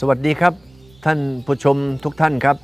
สวัสดีครับท่านผู้ชมทุกท่านครับ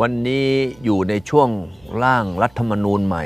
วันนี้อยู่ในช่วงร่างรัฐธรรมนูญใหม่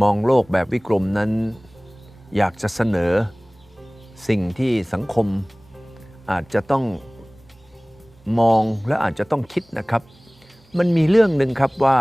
มองโลกแบบวิกรมนั้น อยากจะเสนอ สิ่งที่สังคมอาจจะต้องมองและอาจจะต้องคิดนะครับ มันมีเรื่องหนึ่งครับว่า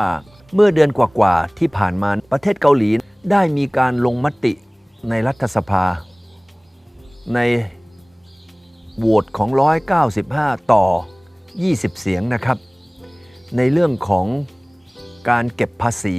เมื่อเดือนกว่าๆที่ผ่านมาประเทศเกาหลีได้มีการลงมติในรัฐสภา ใน โหวตของ 195 ต่อ 20 เสียงนะครับ ในเรื่องของการเก็บภาษี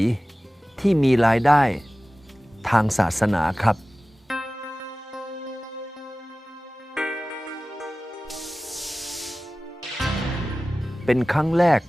ที่มีรายได้ทางศาสนาครับ เป็นครั้งแรก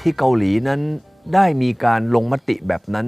ที่เกาหลีนั้นได้มีการลงมติแบบนั้น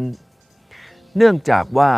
เนื่องจากว่า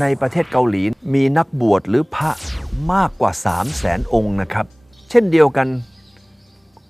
ในประเทศเกาหลีมีนักบวชหรือพระ มากกว่า 3 0 0แสนองค์นะครับ เช่นเดียวกัน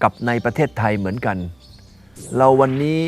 กับในประเทศไทยเหมือนกัน เราวันนี้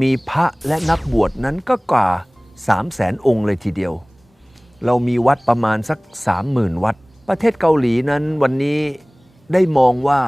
มีพระและนักบวชนั้นก็กว่า 3 0 0แสนองค์เลยทีเดียว เรามีวัดประมาณสัก 30,000 วัด ประเทศเกาหลีนั้นวันนี้ได้มองว่า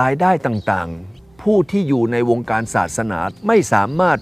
รายได้ต่างๆ ผู้ที่อยู่ในวงการศาสนาไม่สามารถ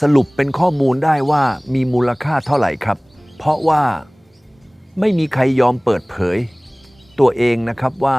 สรุปเป็นข้อมูลได้ว่ามีมูลค่าเท่าไหร่ครับ เพราะว่า ไม่มีใครยอมเปิดเผย ตัวเองนะครับว่า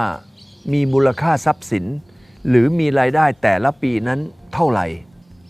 มีมูลค่าทรัพย์สิน หรือมีรายได้แต่ละปีนั้นเท่าไหร่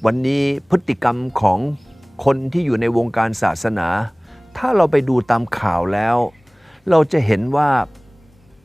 วันนี้พฤติกรรมของคนที่อยู่ในวงการศาสนา ถ้าเราไปดูตามข่าวแล้ว เราจะเห็นว่า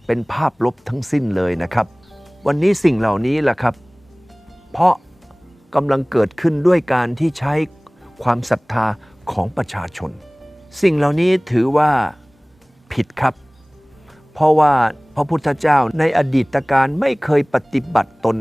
เป็นภาพลบทั้งสิ้นเลยนะครับ วันนี้สิ่งเหล่านี้แหละครับ เพราะกำลังเกิดขึ้นด้วยการที่ใช้ความศรัทธาของประชาชน สิ่งเหล่านี้ถือว่า ผิดครับ เพราะว่าพระพุทธเจ้าในอดีตการไม่เคยปฏิบัติตน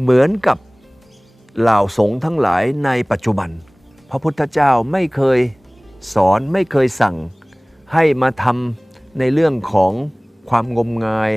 เหมือนกับเหล่าสงฆ์ทั้งหลายในปัจจุบัน พระพุทธเจ้าไม่เคยสอนไม่เคยสั่งให้มาทำในเรื่องของความงมงาย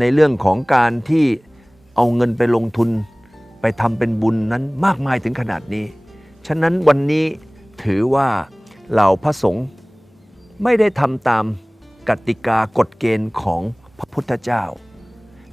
ในเรื่องของการที่เอาเงินไปลงทุน ไปทำเป็นบุญนั้นมากมายถึงขนาดนี้ ฉะนั้นวันนี้ถือว่าเหล่าพระสงฆ์ไม่ได้ทำตาม กติกากฎเกณฑ์ของพระพุทธเจ้า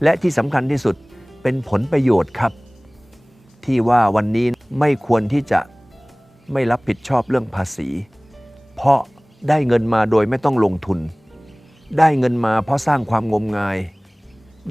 และที่สำคัญที่สุดเป็นผลประโยชน์ครับ ที่ว่าวันนี้ไม่ควรที่จะไม่รับผิดชอบเรื่องภาษี เพราะได้เงินมาโดยไม่ต้องลงทุน ได้เงินมาเพราะสร้างความงมงาย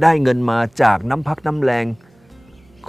ได้เงินมาจากน้ำพักน้ำแรง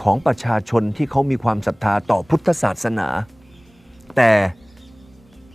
ของประชาชนที่เขามีความศรัทธาต่อพุทธศาสนา แต่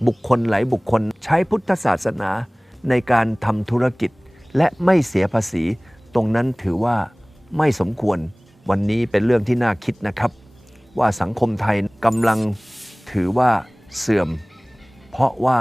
บุคคลหลายบุคคลใช้พุทธศาสนา ในการทำธุรกิจ และไม่เสียภาษี ตรงนั้นถือว่าไม่สมควร วันนี้เป็นเรื่องที่น่าคิดนะครับ ว่าสังคมไทยกำลังถือว่าเสื่อม เพราะว่า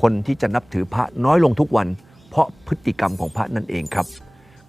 คนที่จะนับถือพระน้อยลงทุกวัน เพราะพฤติกรรมของพระนั่นเองครับ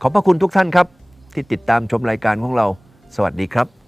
ขอบพระคุณทุกท่านครับ ที่ติดตามชมรายการของเรา สวัสดีครับ